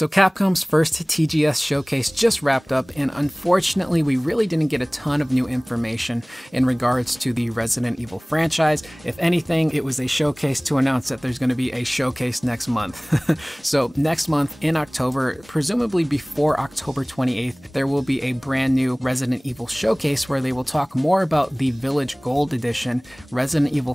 So Capcom's first TGS showcase just wrapped up, and unfortunately, we really didn't get a ton of new information in regards to the Resident Evil franchise. If anything, it was a showcase to announce that there's going to be a showcase next month. so next month in October, presumably before October 28th, there will be a brand new Resident Evil showcase where they will talk more about the Village Gold Edition, Resident Evil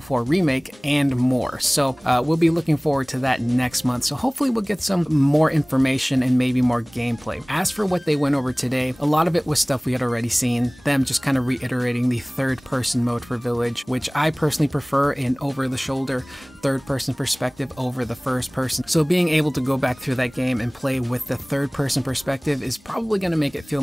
4 Remake, and more. So uh, we'll be looking forward to that next month. So hopefully we'll get some more information and maybe more gameplay. As for what they went over today, a lot of it was stuff we had already seen, them just kind of reiterating the third person mode for Village, which I personally prefer in over the shoulder third person perspective over the first person. So being able to go back through that game and play with the third person perspective is probably going to make it feel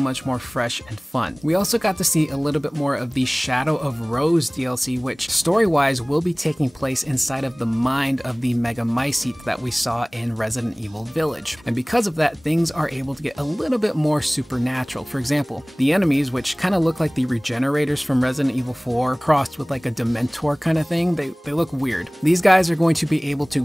much more fresh and fun. We also got to see a little bit more of the Shadow of Rose DLC, which story-wise will be taking place inside of the mind of the Megamycete that we saw in Resident Evil Village. And because of that, things are able to get a little bit more supernatural. For example, the enemies, which kind of look like the regenerators from Resident Evil 4 crossed with like a Dementor kind of thing, they, they look weird. These guys are going to be able to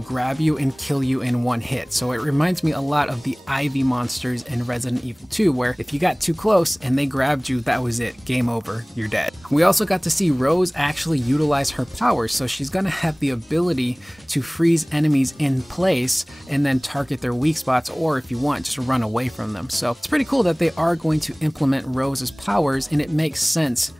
grab you and kill you in one hit. So it reminds me a lot of the Ivy monsters in Resident Evil 2, where if you got too close and they grabbed you, that was it. Game over. You're dead. We also got to see Rose actually utilize her powers, so she's going to have the ability to freeze enemies in place and then target their weak spots, or if you want, just run away from them. So it's pretty cool that they are going to implement Rose's powers, and it makes sense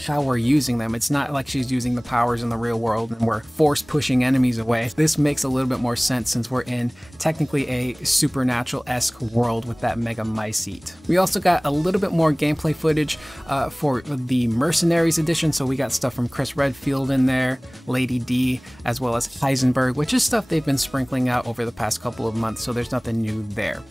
how we're using them. It's not like she's using the powers in the real world and we're force pushing enemies away. This makes a little bit more sense since we're in technically a supernatural-esque world with that Megamycete. We also got a little bit more gameplay footage uh, for the Mercenaries edition, so we got stuff from Chris Redfield in there, Lady D, as well as Heisenberg, which is stuff they've been sprinkling out over the past couple of months, so there's nothing new there.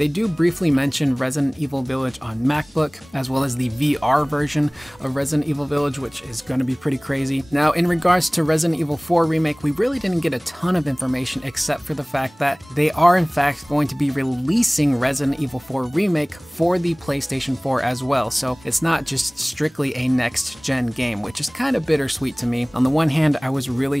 They do briefly mention Resident Evil Village on MacBook, as well as the VR version of Resident Evil Village which is going to be pretty crazy. Now, in regards to Resident Evil 4 Remake, we really didn't get a ton of information except for the fact that they are in fact going to be releasing Resident Evil 4 Remake for the PlayStation 4 as well, so it's not just strictly a next gen game, which is kind of bittersweet to me. On the one hand, I was really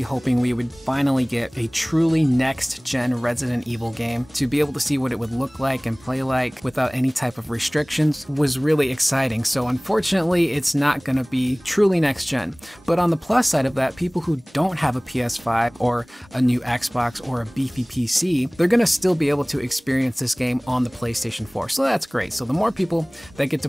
hoping we would finally get a truly next gen Resident Evil game to be able to see what it would look like play like without any type of restrictions was really exciting. So unfortunately, it's not going to be truly next gen. But on the plus side of that, people who don't have a PS5 or a new Xbox or a beefy PC, they're gonna still be able to experience this game on the PlayStation 4. So that's great. So the more people that get to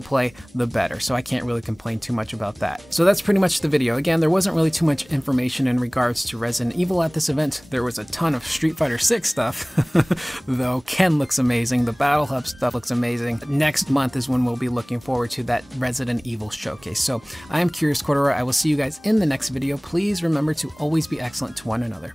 play, the better. So I can't really complain too much about that. So that's pretty much the video. Again, there wasn't really too much information in regards to Resident Evil at this event. There was a ton of Street Fighter 6 stuff, though Ken looks amazing. The Battle Hub stuff looks amazing. Next month is when we'll be looking forward to that Resident Evil showcase. So I am curious Corduroy. I will see you guys in the next video. Please remember to always be excellent to one another.